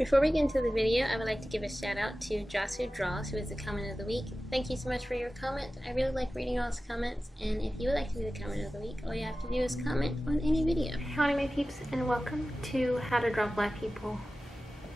Before we get into the video, I would like to give a shout out to Jasu Draws, who is the comment of the week. Thank you so much for your comment. I really like reading all his comments, and if you would like to be the comment of the week, all you have to do is comment on any video. Howdy my peeps, and welcome to How to Draw Black People,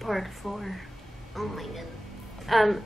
part 4. Oh my god. Um,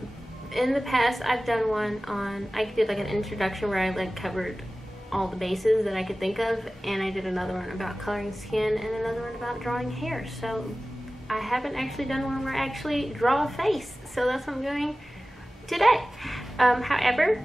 in the past, I've done one on, I did like an introduction where I like covered all the bases that I could think of, and I did another one about coloring skin and another one about drawing hair. So I haven't actually done one where I actually draw a face, so that's what I'm doing today. Um, however,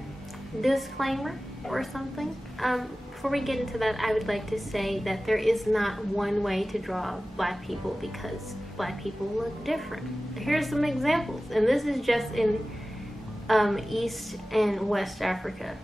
disclaimer or something, um, before we get into that, I would like to say that there is not one way to draw black people because black people look different. Here's some examples, and this is just in um, East and West Africa.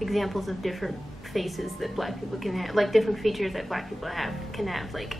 Examples of different faces that black people can have, like different features that black people have can have, like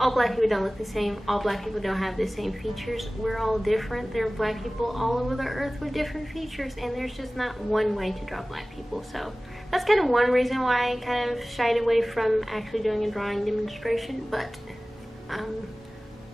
all black people don't look the same. All black people don't have the same features. We're all different. There are black people all over the earth with different features and there's just not one way to draw black people. So that's kind of one reason why I kind of shied away from actually doing a drawing demonstration, but um,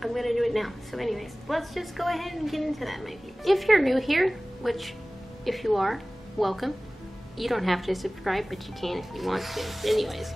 I'm gonna do it now. So anyways, let's just go ahead and get into that maybe. If you're new here, which if you are, welcome. You don't have to subscribe, but you can if you want to. Anyways,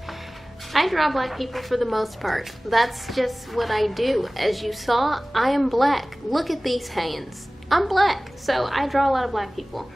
I draw black people for the most part. That's just what I do. As you saw, I am black. Look at these hands. I'm black, so I draw a lot of black people.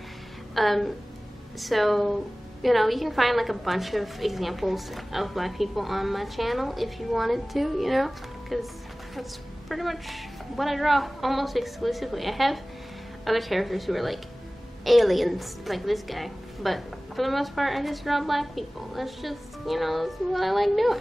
Um, so, you know, you can find like a bunch of examples of black people on my channel if you wanted to, you know, because that's pretty much what I draw almost exclusively. I have other characters who are like aliens, like this guy, but for the most part, I just draw black people. That's just, you know, that's what I like doing.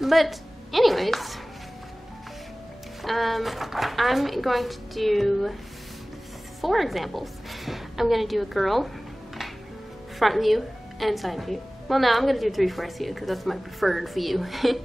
But, anyways, um, I'm going to do four examples. I'm going to do a girl, front view, and side view. Well, no, I'm going to do three fourths view because that's my preferred view.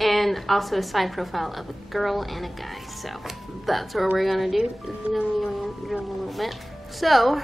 and also a side profile of a girl and a guy. So that's what we're going to do. Zoom you a little bit. So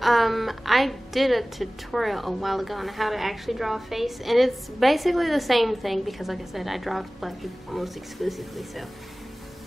um, I did a tutorial a while ago on how to actually draw a face, and it's basically the same thing because, like I said, I draw black people almost exclusively, so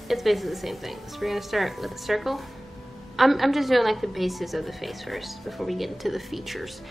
it's basically the same thing. So we're gonna start with a circle. I'm, I'm just doing like the bases of the face first before we get into the features.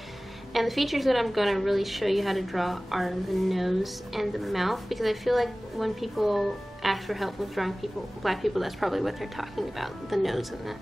And the features that I'm gonna really show you how to draw are the nose and the mouth because I feel like when people ask for help with drawing people, black people, that's probably what they're talking about, the nose and the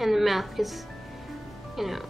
and the mouth because you know,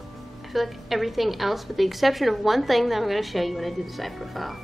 I feel like everything else, with the exception of one thing that I'm going to show you when I do the side profile,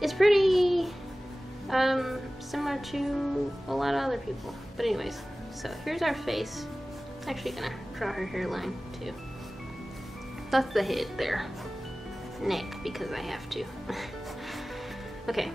is pretty um, similar to a lot of other people. But anyways, so here's our face. I'm actually going to draw her hairline too. That's the head there. Neck, because I have to. okay,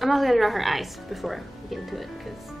I'm also going to draw her eyes before I get into it, because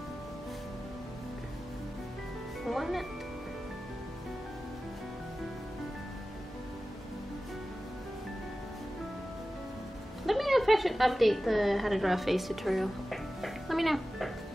one should update the how to draw a face tutorial. Let me know,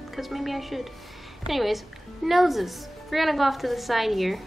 because maybe I should. Anyways, noses. We're gonna go off to the side here,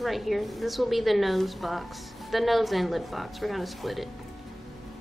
right here. This will be the nose box. The nose and lip box. We're gonna split it.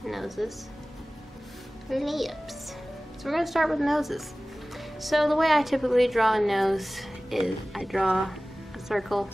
Noses. Lips. So we're gonna start with noses. So the way I typically draw a nose is I draw a circle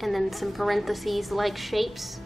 and then some parentheses like shapes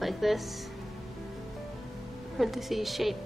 like this parentheses shape.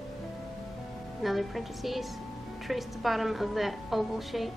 Another parentheses. Trace the bottom of that oval shape.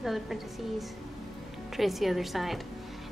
Another parentheses. Trace the other side.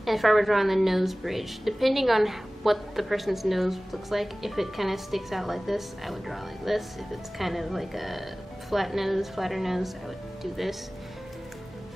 And if I were drawing the nose bridge, depending on what the person's nose looks like, if it kind of sticks out like this, I would draw like this. If it's kind of like a flat nose, flatter nose, I would do this.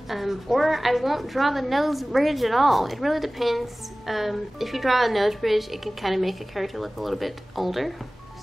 Um, or I won't draw the nose bridge at all. It really depends. Um, if you draw a nose bridge, it can kind of make a character look a little bit older.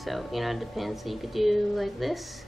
So, you know, it depends. So you could do like this,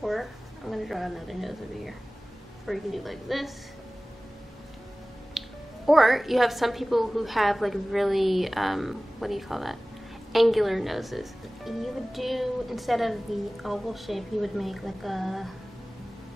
or I'm going to draw another nose over here. Or you can do like this. Or you have some people who have like really, um, what do you call that? Angular noses. You would do, instead of the oval shape, you would make like a,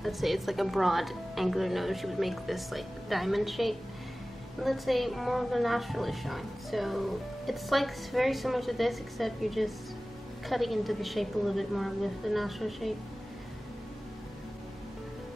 let's say it's like a broad angular nose. You would make this like diamond shape. Let's say more of the nostril is showing. So it's like very similar to this, except you're just cutting into the shape a little bit more with the nostril shape.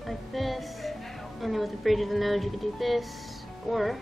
Like this. And then with the bridge of the nose, you could do this, or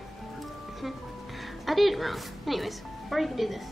I did it wrong. Anyways, or you could do this.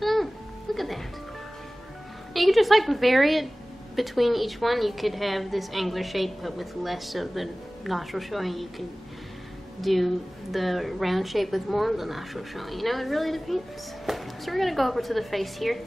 Boom! Hmm, look at that. And you could just like vary it between each one. You could have this angular shape, but with less of the nostril showing. You can do the round shape with more of the nostril showing. You know, it really depends. So we're gonna go over to the face here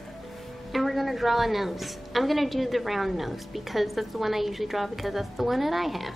and we're gonna draw a nose. I'm gonna do the round nose because that's the one I usually draw because that's the one that I have.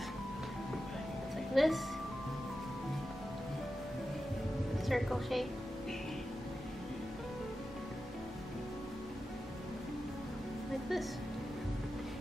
It's like this. Circle shape. Like this.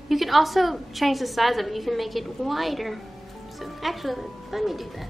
You can also change the size of it. You can make it wider. So actually, let me do that.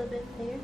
Little bit there.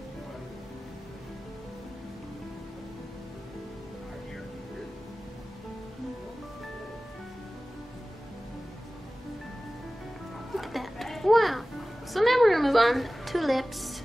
Look at that. Wow. So now we're gonna move on to lips.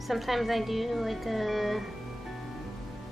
Sometimes I do like a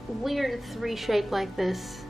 weird three shape like this.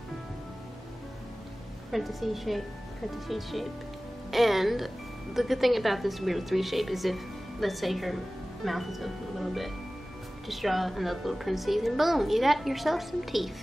Parentheses shape, parentheses shape. And the good thing about this weird three shape is if, let's say her mouth is open a little bit, just draw another little parentheses and boom, you got yourself some teeth.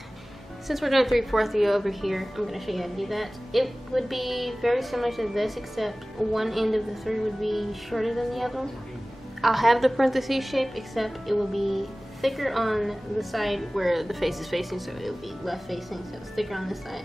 Since we're doing 3 4 3 over here, I'm going to show you how to do that. It would be very similar to this, except one end of the 3 would be shorter than the other one. I'll have the parentheses shape, except it will be thicker on the side where the face is facing, so it will be left facing, so it's thicker on this side.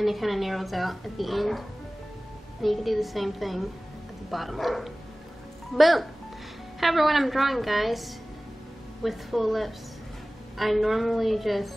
And it kind of narrows out at the end. And you can do the same thing at the bottom. Boom! However, when I'm drawing guys with full lips, I normally just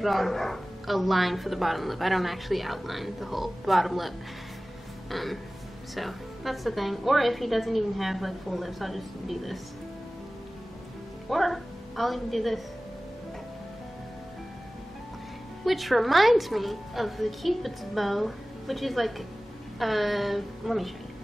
draw a line for the bottom lip. I don't actually outline the whole bottom lip. Um, so that's the thing. Or if he doesn't even have like full lips, I'll just do this. Or I'll even do this. Which reminds me of the Cupid's bow, which is like, uh, let me show you.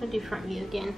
I'll do front view again.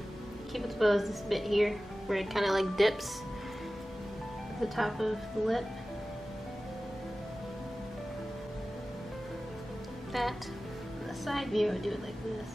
Cupid's bow is this bit here, where it kind of like dips the top of the lip. That. The side view, do it like this.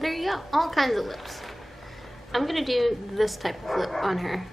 There you go, all kinds of lips. I'm gonna do this type of lip on her.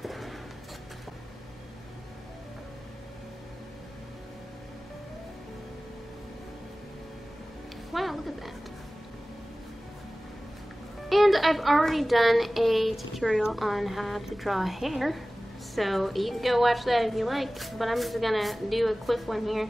Done a tutorial on how to draw hair. So you can go watch that if you like, but I'm just gonna do a quick one here.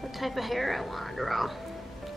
What type of hair I wanna draw.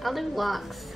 I'll do locks.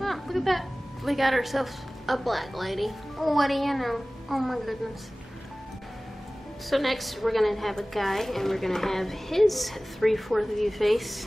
Oh, look at that. We got ourselves a black lady. What do you know? Oh my goodness. So next we're gonna have a guy and we're gonna have his three-fourth view face.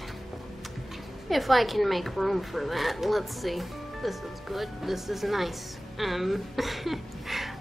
If I can make room for that. Let's see. This is good. This is nice. Um, I'm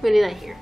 gonna do that here.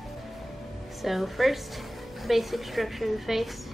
So first, basic structure of the face.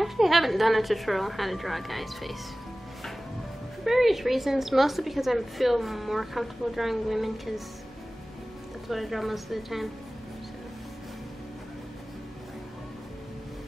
I actually haven't done a tutorial on how to draw a guy's face. For various reasons, mostly because I feel more comfortable drawing women because that's what I draw most of the time. So.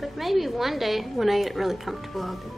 But maybe one day when I get really comfortable I'll do.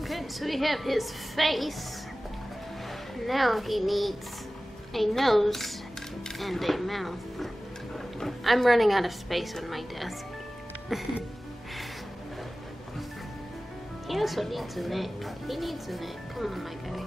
Okay, so we have his face. Now he needs a nose and a mouth. I'm running out of space on my desk. He also needs a neck. He needs a neck. Come on, my guy.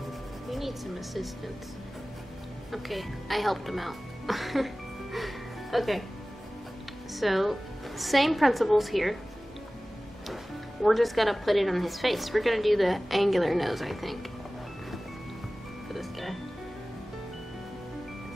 You need some assistance. Okay, I helped him out. okay. So, same principles here. We're just gonna put it on his face. We're gonna do the angular nose, I think. For this guy.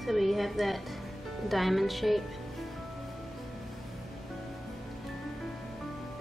So we have that diamond shape.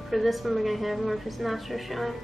For this one, we're gonna have more of his nostril showing.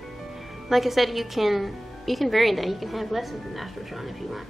Like I said, you can you can vary that. You can have less of the showing if you want.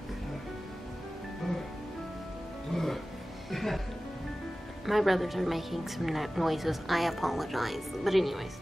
My brothers are making some no- noises. I apologize. But anyways.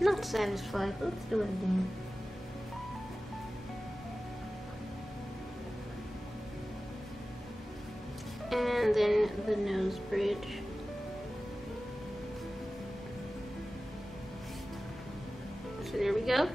Not satisfied. Let's do it again. And then the nose bridge. So there we go.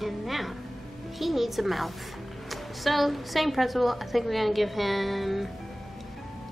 And now, he needs a mouth. So, same principle. I think we're gonna give him,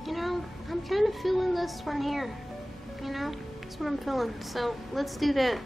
you know, I'm kind of feeling this one here. You know, that's what I'm feeling. So, let's do that.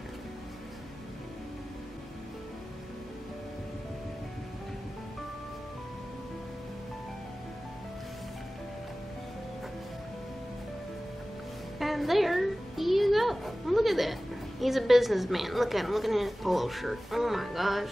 Businessman. Look at him. Look at his polo shirt. Oh my gosh.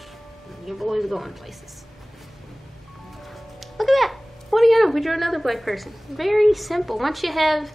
Your boy's going places. Look at that. What do you know? We drew another black person. Very simple. Once you have,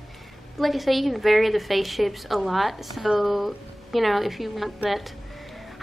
like I say, you can vary the face shapes a lot. So, you know, if you want that,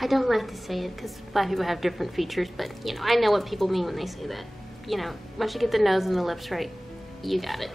I don't like to say it because black people have different features, but, you know, I know what people mean when they say that. You know, once you get the nose and the lips right, you got it.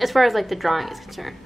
As far as like the drawing is concerned.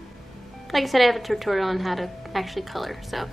Like I said, I have a tutorial on how to actually color, so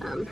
um,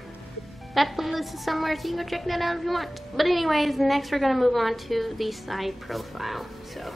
that playlist is somewhere, so you can go check that out if you want. But anyways, next we're gonna move on to the side profile. So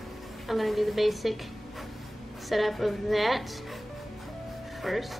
I'm gonna do the basic setup of that first.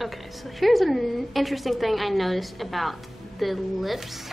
Okay, so here's an interesting thing I noticed about the lips,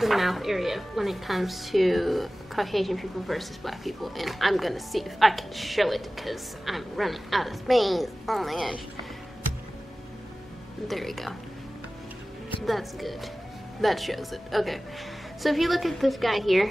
the mouth area when it comes to Caucasian people versus black people. And I'm gonna see if I can show it because I'm running out of space. Oh my gosh. There we go. That's good. That shows it. Okay. So if you look at this guy here,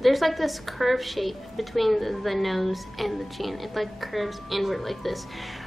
there's like this curve shape between the, the, nose and the chin. It like curves inward like this.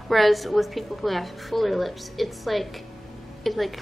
Whereas with people who have fuller lips, it's like it like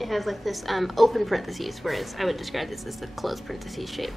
it has like this um, open parentheses, whereas I would describe this as a closed parentheses shape.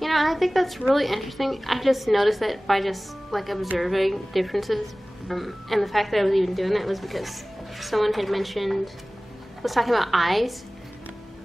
You know, I think that's really interesting. I just noticed that by just like observing differences, um, and the fact that I was even doing that was because someone had mentioned was talking about eyes.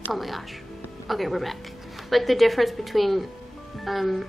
Oh my gosh. Okay, we're back like the difference between um,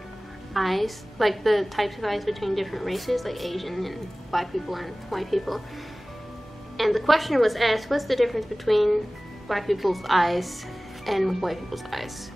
eyes, like the types of eyes between different races, like Asian and black people and white people. And the question was asked, what's the difference between black people's eyes and white people's eyes?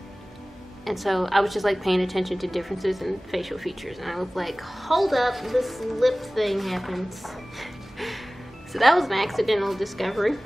And so I was just like paying attention to differences in facial features, and I was like, hold up, this lip thing happens. so that was an accidental discovery.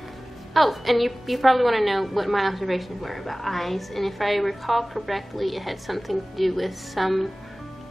Oh, and you, you probably want to know what my observations were about eyes. And if I recall correctly, it had something to do with some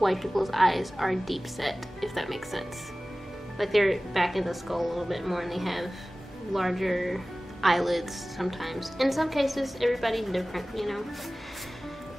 white people's eyes are deep set, if that makes sense. Like they're back in the skull a little bit more and they have larger eyelids sometimes. In some cases, everybody's different, you know.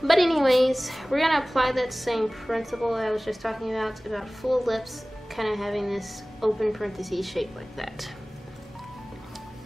But anyways, we're to apply that same principle I was just talking about, about full lips kind of having this open parenthesis shape like that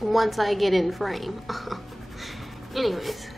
once I get in frame. Anyways,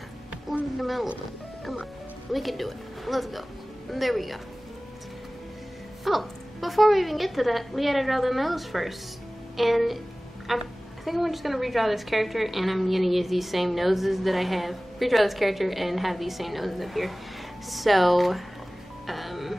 come out a little bit. Come on, we can do it. Let's go. There we go. Oh, before we even get to that, we gotta draw the nose first. And I'm, I think I'm just gonna redraw this character and I'm gonna use these same noses that I have. Redraw this character and have these same noses up here. So, um,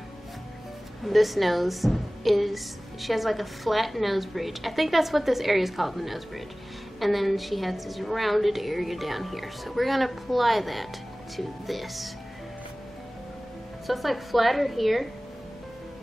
this nose is, she has like a flat nose bridge. I think that's what this area is called, the nose bridge and then she has this rounded area down here. So we're gonna apply that to this. So it's like flatter here,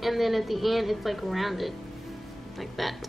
and then at the end it's like rounded, like that.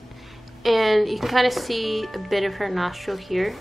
And you can kind of see a bit of her nostril here.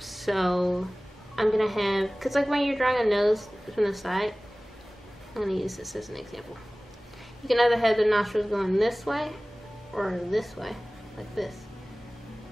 So I'm gonna have, cause like when you're drawing a nose from the side, I'm gonna use this as an example. You can either have the nostrils going this way or this way, like this.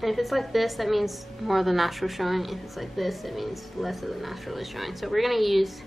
And if it's like this, that means more of the nostril showing. If it's like this, it means less of the nostril is showing. So we're to use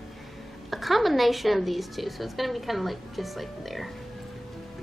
a combination of these two. So it's to be kind of like, just like there.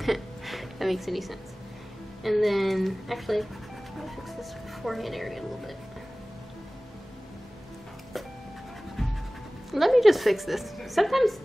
that makes any sense. And then, actually, me fix this forehead area a little bit. let me just fix this. Sometimes,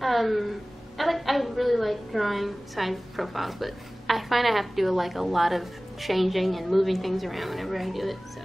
um, I like I really like drawing side profiles, but I find I have to do like a lot of changing and moving things around whenever I do it. So,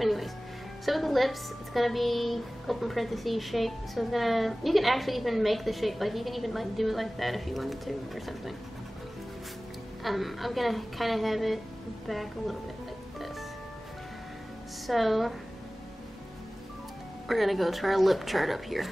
anyways, so with the lips, it's gonna be open parentheses shape. So it's gonna you can actually even make the shape like you can even like do it like that if you wanted to or something. Um, I'm gonna kind of have it back a little bit like this. So we're gonna go to our lip chart up here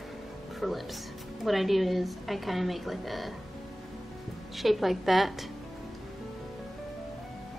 for lips. What I do is I kind of make like a shape like that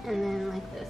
and then like this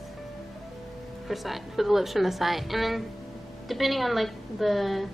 for side for the lips from the side and then depending on like the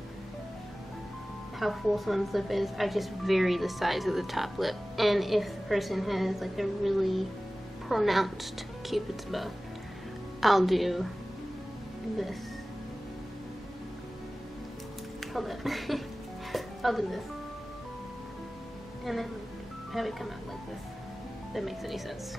how full someone's lip is I just vary the size of the top lip and if the person has like a really pronounced cupid's bow I'll do this hold up I'll do this and then have it come out like this if that makes any sense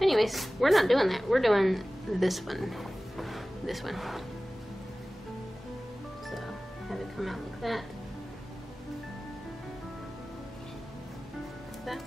Anyways, we're not doing that. We're doing this one. This one. Come out like that. Like that.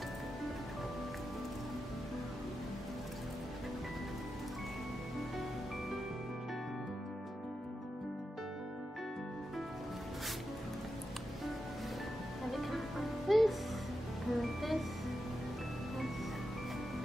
This,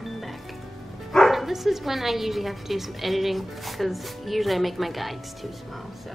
and back. This is when I usually have to do some editing because usually I make my guides too small. So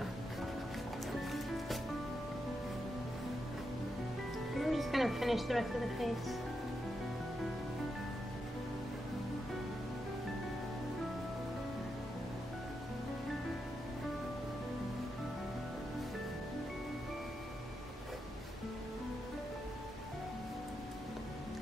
and finish the rest of the face.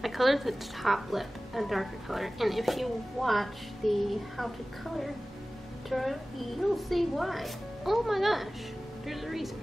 I colored the top lip a darker color, and if you watch the how to color tutorial, you'll see why. Oh my gosh, there's a reason.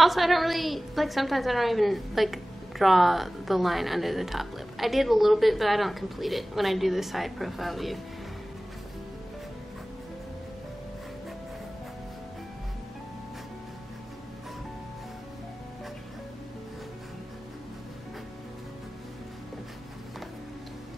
Also, I don't really, like sometimes I don't even like draw the line under the top lip. I did a little bit, but I don't complete it when I do the side profile view.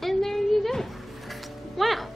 And there you go. Wow.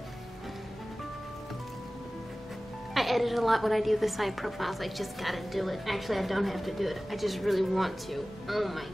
I edit a lot when I do the side profiles. I just gotta do it. Actually, I don't have to do it. I just really want to. Oh my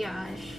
gosh.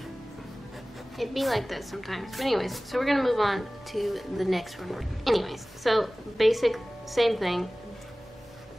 It'd be like that sometimes. But anyways, so we're gonna move on to the next one. Anyways, so basic, same thing.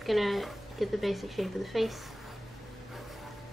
Gonna get the basic shape of the face.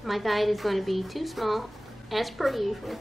My guide is going to be too small, as per usual.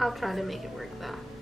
I'll try to make it work though.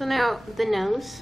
So now the nose.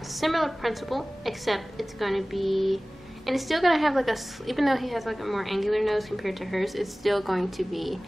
Similar principle, except it's going to be, and it's still going to have like a, even though he has like a more angular nose compared to hers, it's still going to be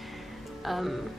um,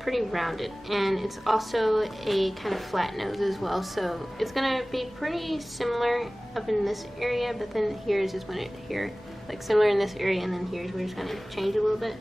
pretty rounded. And it's also a kind of flat nose as well, so it's going to be pretty similar up in this area, but then here's is when it, here, like similar in this area, and then here's where it's going to change a little bit.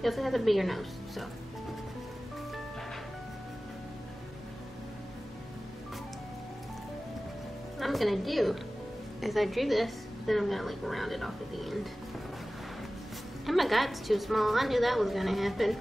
He also has a bigger nose, so. I'm gonna do is I drew this, then I'm gonna like round it off at the end. And my guide's too small. I knew that was gonna happen.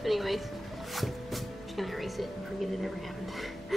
But anyways, I'm just gonna erase it and forget it ever happened.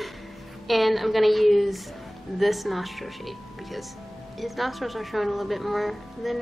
and I'm gonna use this nostril shape because his nostrils are showing a little bit more than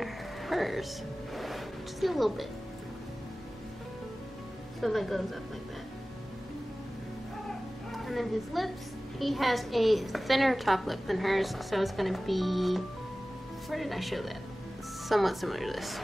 hers. Just a little bit. So that goes up like that. And then his lips, he has a thinner top lip than hers, so it's gonna be, where did I show that? Somewhat similar to this.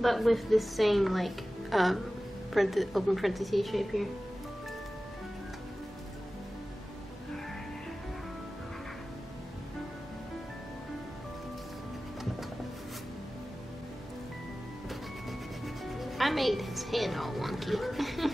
But with this same like, um, parent- open parenthesis shape here. I made his head all wonky.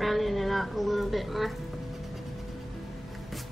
rounding it out a little bit more.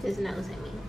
His nose, I mean.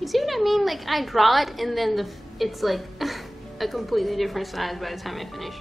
You see what I mean? Like I draw it and then the it's like a completely different size by the time I finish.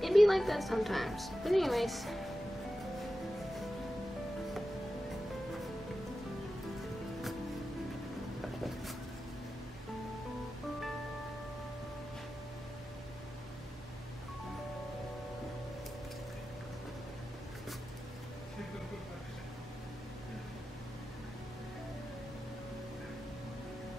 It'd be like that sometimes. But anyways.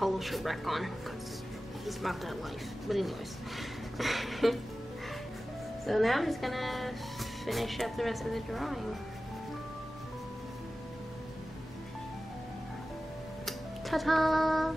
Polo shirt back on because he's about that life. But anyways. so now I'm just gonna finish up the rest of the drawing. Ta-ta!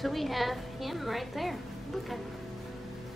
So we have him right there. Look at him.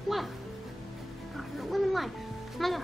Wow. Living life. Oh my gosh.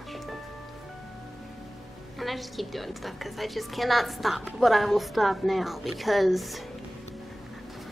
And I just keep doing stuff because I just cannot stop. But I will stop now because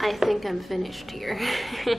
I think I'm finished here. um,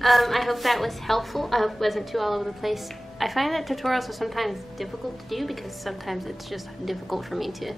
I hope that was helpful. I hope it wasn't too all over the place. I find that tutorials are sometimes difficult to do because sometimes it's just difficult for me to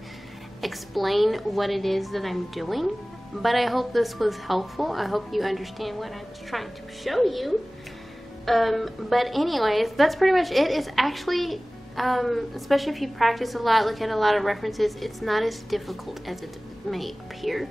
explain what it is that I'm doing. But I hope this was helpful. I hope you understand what I was trying to show you. Um, but anyways, that's pretty much it. It's actually um, especially if you practice a lot, look at a lot of references, it's not as difficult as it may appear.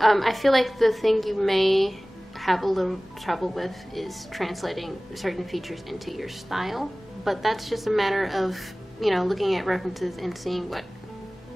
Um, I feel like the thing you may have a little trouble with is translating certain features into your style, but that's just a matter of, you know, looking at references and seeing what,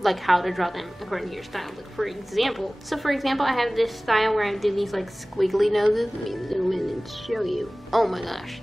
like how to draw them according to your style. Like for example, so for example, I have this style where I do these like squiggly noses. Let me zoom in and show you. Oh my gosh.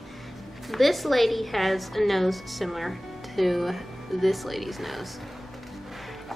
This lady has a nose similar to this lady's nose.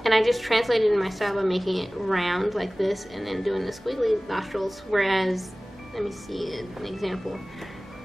And I just translated in my style by making it round like this and then doing the squiggly nostrils. Whereas, let me see an example.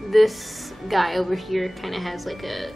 This guy over here kind of has like a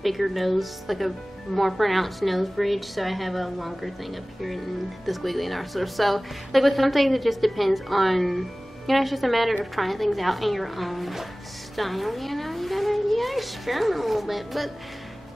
bigger nose, like a more pronounced nose bridge. So I have a longer thing up here in the squiggly nostrils. So like with some things it just depends on, you know, it's just a matter of trying things out in your own style, you know. You gotta, you gotta experiment a little bit. But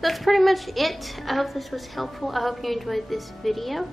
that's pretty much it. I hope this was helpful. I hope you enjoyed this video.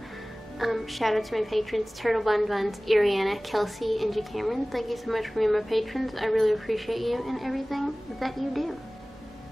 Um, shout out to my patrons, Turtle Bun Buns, Ariana, Kelsey, and. Cameron. Thank you so much for being my patrons. I really appreciate you and everything that you do.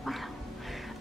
Wow.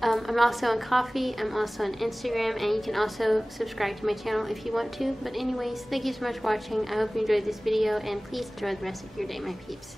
Um, I'm also on Ko-fi. I'm also on Instagram, and you can also subscribe to my channel if you want to. But anyways, thank you so much for watching. I hope you enjoyed this video, and please enjoy the rest of your day, my peeps.